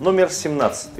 Номер 17.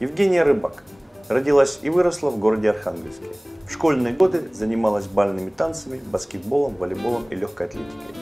Евгения Рыбак. Родилась и выросла в городе Архангельске. В школьные годы занималась бальными танцами, баскетболом, волейболом и легкой атлетикой.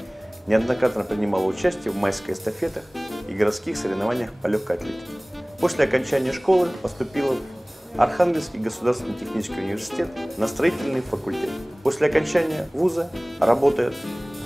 Неоднократно принимала участие в майских эстафетах и городских соревнованиях по легкой атлетике. После окончания школы поступила в Архангельский государственный технический университет на строительный факультет. После окончания вуза работает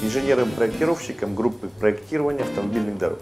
инженером-проектировщиком группы проектирования автомобильных дорог,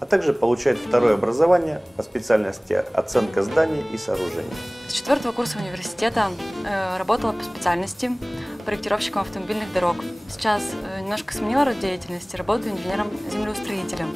а также получает второе образование по специальности оценка зданий и сооружений. С четвертого курса университета э, работала по специальности проектировщиком автомобильных дорог. Сейчас э, немножко сменила род деятельности, работаю инженером-землеустроителем.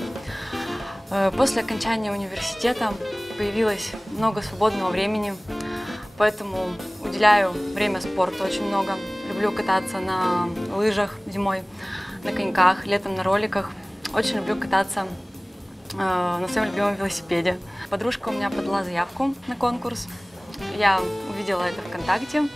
Э, после окончания университета появилось много свободного времени, поэтому уделяю время спорту очень много. Люблю кататься на лыжах зимой, на коньках, летом на роликах. Очень люблю кататься на своем любимом велосипеде. Подружка у меня подала заявку на конкурс. Я увидела это ВКонтакте,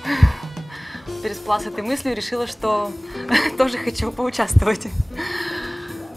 переспала с этой мыслью решила, что тоже хочу поучаствовать.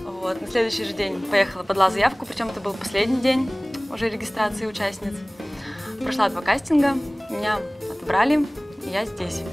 Вот. На следующий же день поехала, подала заявку, причем это был последний день уже регистрации участниц. Прошла два кастинга, меня отобрали, и я здесь.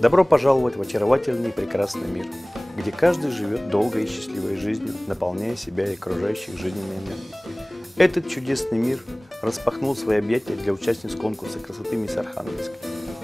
Добро пожаловать в очаровательный и прекрасный мир, где каждый живет долгой и счастливой жизнью, наполняя себя и окружающих жизненной энергией. Этот чудесный мир распахнул свои объятия для участниц конкурса красоты «Мисс Архангельск».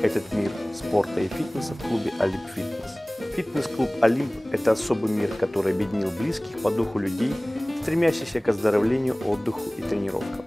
Этот мир спорта и фитнеса в клубе «Олимп Фитнес». Фитнес-клуб «Олимп» – это особый мир, который объединил близких по духу людей, стремящихся к оздоровлению, отдыху и тренировкам.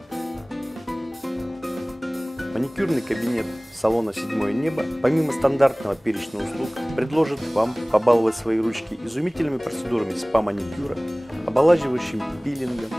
Маникюрный кабинет салона «Седьмое небо» помимо стандартного перечня услуг предложит вам побаловать свои ручки изумительными процедурами спа-маникюра, оболаживающим пилингом,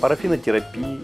парафинотерапией.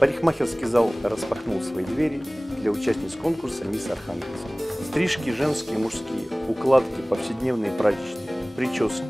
Парикмахерский зал распахнул свои двери для участниц конкурса «Мисс Архангельск». Стрижки женские и мужские, укладки, повседневные праздничные, прически,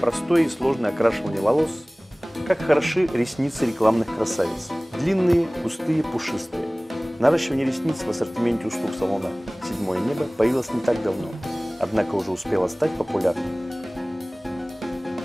простое и сложное окрашивание волос, как хороши ресницы рекламных красавиц. Длинные, густые, пушистые. Наращивание ресниц в ассортименте услуг салона «Седьмое небо» появилось не так давно, однако уже успело стать популярным.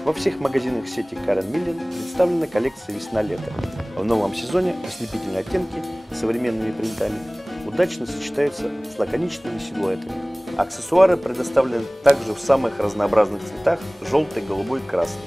Во всех магазинах сети Карен Миллен представлена коллекция «Весна-лето». В новом сезоне ослепительные оттенки с современными принтами удачно сочетаются с лаконичными силуэтами. Аксессуары предоставлены также в самых разнообразных цветах – желтый, голубой, красный.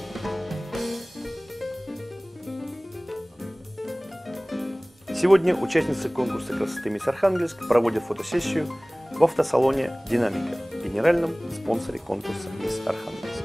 Сегодня участницы конкурса красоты «Мисс Архангельск» проводят фотосессию в автосалоне «Динамика», генеральном спонсоре конкурса «Мисс Архангельск».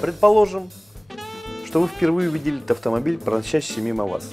Предположим, что вы впервые увидели этот автомобиль, проносящийся мимо вас.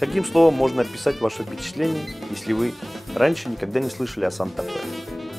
Каким словом можно описать ваше впечатление, если вы раньше никогда не слышали о Санта-Фе?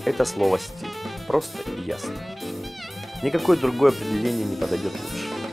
Это слово «стиль». Просто и ясно. Никакое другое определение не подойдет лучше.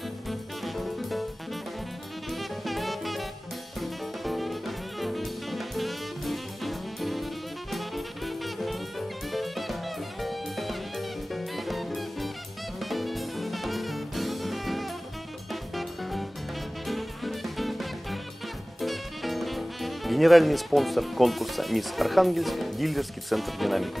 Генеральный спонсор конкурса «Мисс Архангельск» – дилерский центр «Динамика».